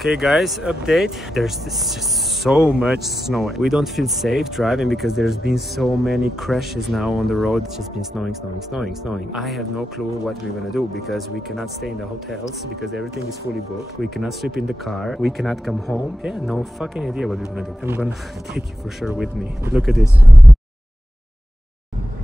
Okay guys, update. There's so much snow. We don't feel safe driving because there's been so many crashes now on the road. It's just been snowing, snowing, snowing, snowing. I have no clue what we're gonna do because we cannot stay in the hotels because everything is fully booked. We cannot sleep in the car. We cannot come home. Yeah, no fucking idea what we're gonna do. I'm gonna take you for sure with me. But look at this.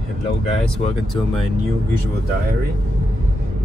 Hello guys, welcome to my new visual diary.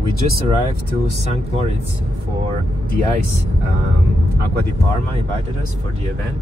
We just arrived to St. Moritz for the ice. Um, Acqua di Parma invited us for the event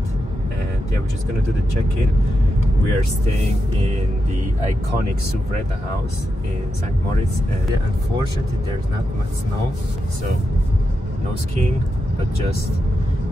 and yeah, we're just gonna do the check-in. We are staying in the iconic Suvretta house in St. Moritz and yeah, unfortunately there's not much snow, so no skiing, but just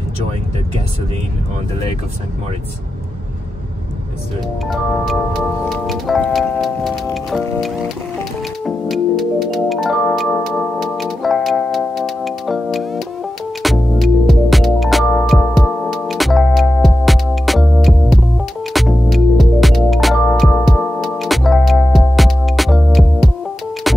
enjoying the gasoline on the lake of St. Moritz. Let's do it.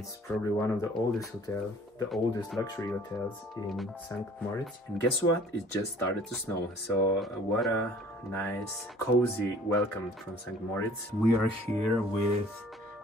It's probably one of the oldest hotel, the oldest luxury hotels in St. Moritz. And guess what? It just started to snow. So uh, what a nice, cozy welcome from St. Moritz. We are here with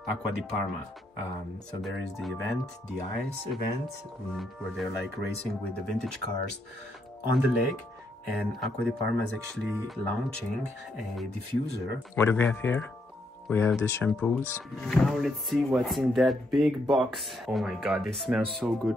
Acqua di Parma. Um, so there is the event, the ice event, um, where they're like racing with the vintage cars on the lake. And Acqua di Parma is actually launching a diffuser. What do we have here? We have the shampoos. Now let's see what's in that big box. Oh my god, this smells so good.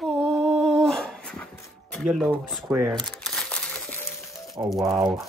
Oh, yellow square. Oh wow.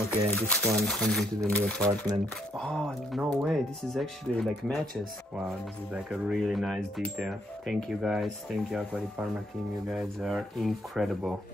Okay, this one comes into the new apartment. Oh, no way. This is actually like matches. Wow, this is like a really nice detail. Thank you guys. Thank you Acqua di Parma team. You guys are incredible.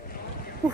Whew.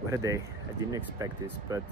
What a day. I didn't expect this, but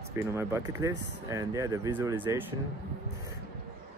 it's been on my bucket list. And yeah, the visualization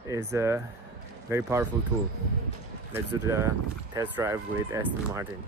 is a very powerful tool. Let's do the test drive with Aston Martin.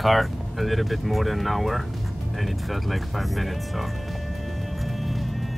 Car a little bit more than an hour and it felt like five minutes so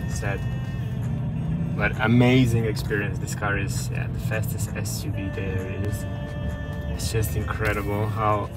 sad. But amazing experience this car is yeah, the fastest SUV there is. It's just incredible how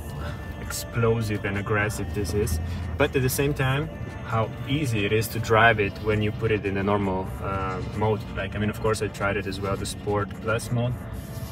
explosive and aggressive this is but at the same time how easy it is to drive it when you put it in a normal uh, mode. Like I mean of course I tried it as well the sport plus mode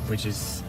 which is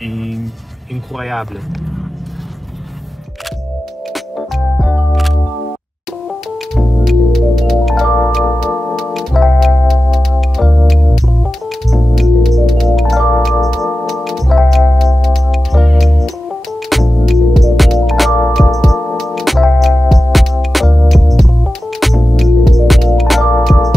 in incroyable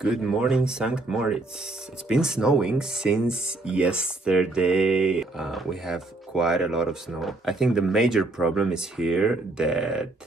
Good morning, St. Moritz. It's been snowing since yesterday. Uh, we have quite a lot of snow. I think the major problem is here that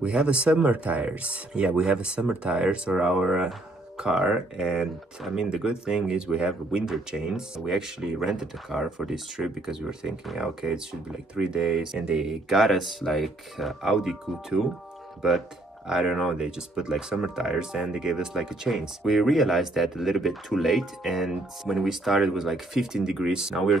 we have a summer tires. Yeah, we have a summer tires for our uh, car and I mean the good thing is we have winter chains. We actually rented a car for this trip because we were thinking okay it should be like three days and they got us like uh, Audi Q2 but I don't know, they just put like summer tires and they gave us like a chains. We realized that a little bit too late and when we started was like 15 degrees. Now we're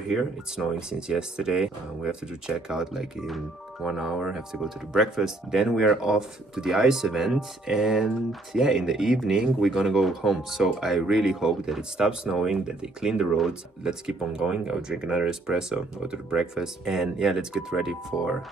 here, it's snowing since yesterday. Uh, we have to do checkout like in one hour, have to go to the breakfast. Then we are off to the ice event and yeah, in the evening we're gonna go home. So I really hope that it stops snowing, that they clean the roads. Let's keep on going. I'll drink another espresso, go to the breakfast and yeah, let's get ready for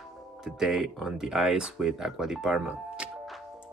the day on the ice with Acqua di Parma.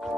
Okay,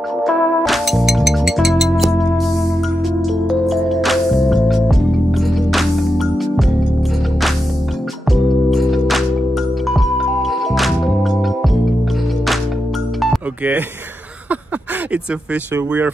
it's official, we are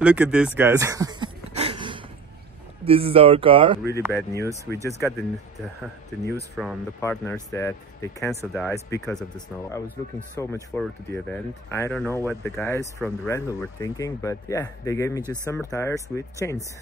Look at this guys. this is our car. Really bad news. We just got the, the, the, news from the partners that they canceled the ice because of the snow. I was looking so much forward to the event. I don't know what the guys from the rental were thinking but yeah they gave me just summer tires with chains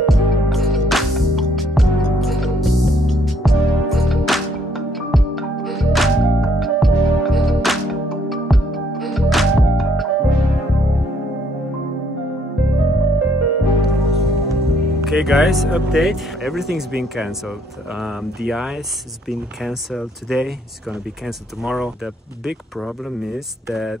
Okay guys, update. Everything's been cancelled. Um, the ice has been cancelled today. It's gonna be cancelled tomorrow. The big problem is that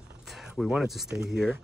we wanted to stay here.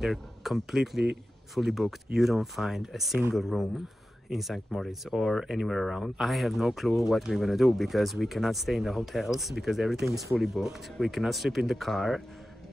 They're completely fully booked. You don't find a single room in St. Moritz or anywhere around. I have no clue what we're gonna do because we cannot stay in the hotels because everything is fully booked. We cannot sleep in the car.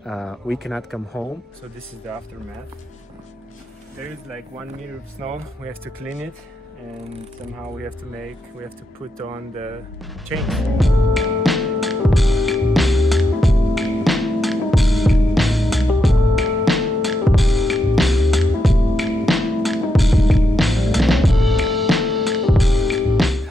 Uh, we cannot come home. So this is the aftermath there is like one meter of snow. We have to clean it and somehow we have to make we have to put on the chain.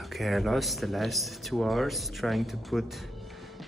Okay I lost the last two hours trying to put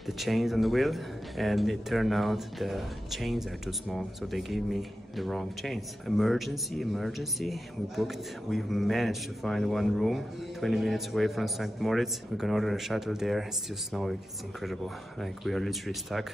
the chains on the wheel and it turned out the chains are too small so they gave me the wrong chains. Emergency emergency. We booked we've managed to find one room 20 minutes away from st moritz. We can order a shuttle there. It's still snowing. It's incredible. Like we are literally stuck.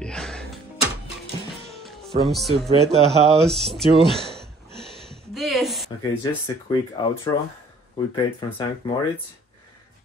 Yeah. From Suvretta house to this. Okay just a quick outro. We paid from St. Moritz.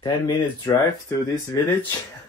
10 minutes drive to this village.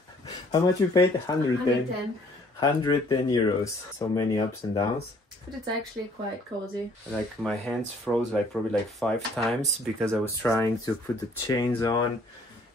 How much you paid? 110. 110. 110 euros. So many ups and downs. But it's actually quite cozy. Like my hands froze like probably like five times because I was trying to put the chains on.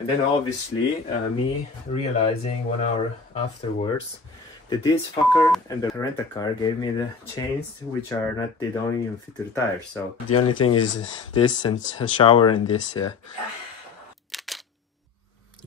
And then obviously uh, me realizing one hour afterwards that this fucker and the rental car gave me the chains which are not they don't even fit to the tires so the only thing is this and a shower and this yeah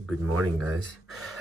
good morning guys.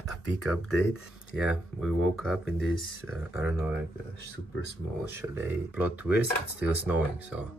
A big update. Yeah we woke up in this uh, i don't know like a super small chalet plot twist. It's still snowing so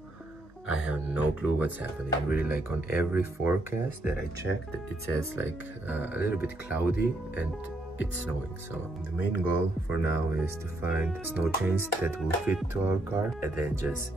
I have no clue what's happening. Really, like on every forecast that I checked, it says like uh, a little bit cloudy and it's snowing. So the main goal for now is to find snow chains that will fit to our car and then just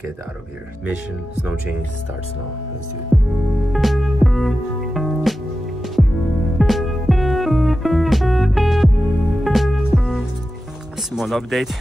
get out of here. Mission snow chains start snow. Let's do it small update.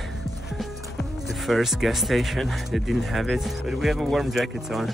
The first gas station they didn't have it. But we have a warm jackets on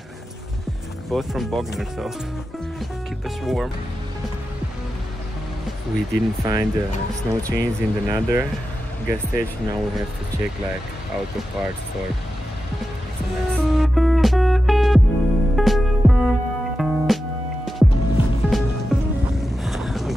both from Bogner so keep us warm. We didn't find uh, snow chains in another gas station. Now we have to check like auto parts for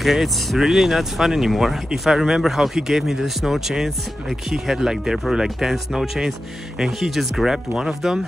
okay it's really not fun anymore if i remember how he gave me the snow chains like he had like there probably like 10 snow chains and he just grabbed one of them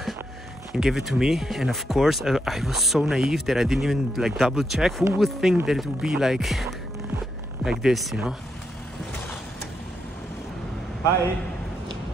and gave it to me and of course I, I was so naive that i didn't even like double check who would think that it would be like like this, you know. Hi.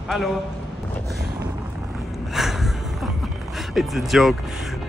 Hello. it's a joke.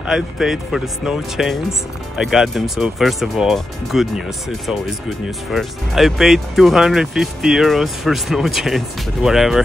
I paid for the snow chains. I got them, so first of all, good news. It's always good news first. I paid 250 euros for snow chains, but whatever.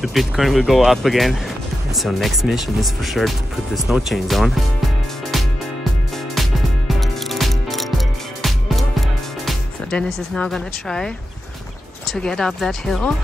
The Bitcoin will go up again. So next mission is for sure to put the snow chains on. So Denis is now gonna try to get up that hill.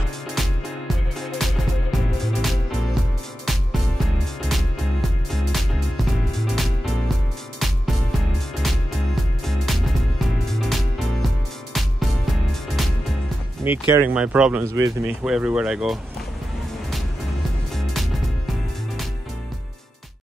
Carrying my problems with me everywhere I go.